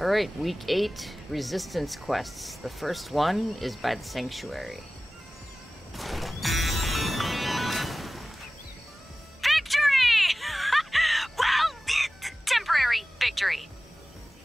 Alright, week 8 resistance quests. The first one is by the Sanctuary. Victory! well, temporary victory.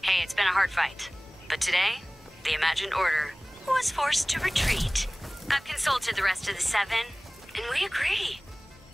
Hey, it's been a hard fight. But today, the Imagined Order was forced to retreat. I've consulted the rest of the Seven, and we agree.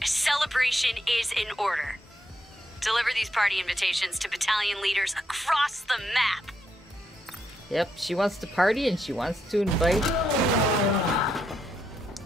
A celebration is in order. Deliver these party invitations to battalion leaders across the map. Yep, she wants to party and she wants to invite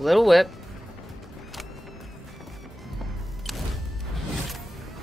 Lil' Whip.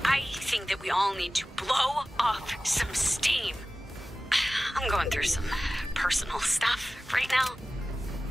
I think that we all need to blow off some steam. I'm going through some personal stuff right now.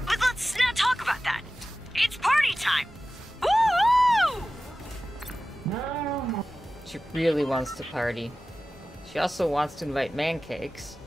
But let's not talk about that. It's party time. Woo! She really wants to party. She also wants to invite mancakes.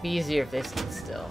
Be easier if they stood still.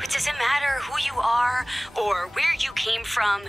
It doesn't matter who you are or where you came from.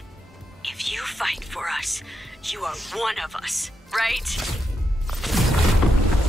If you fight for us, you are one of us, right?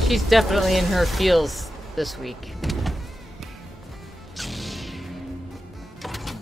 She's definitely in her feels this week.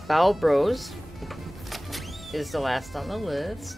Bao Bros is the last on the list.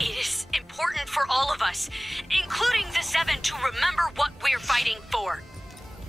It is important for all of us, including the Seven, to remember what we're fighting for.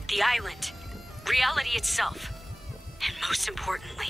The island, reality itself, and most importantly,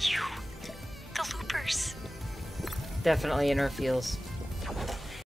you, the loopers. Definitely in her feels.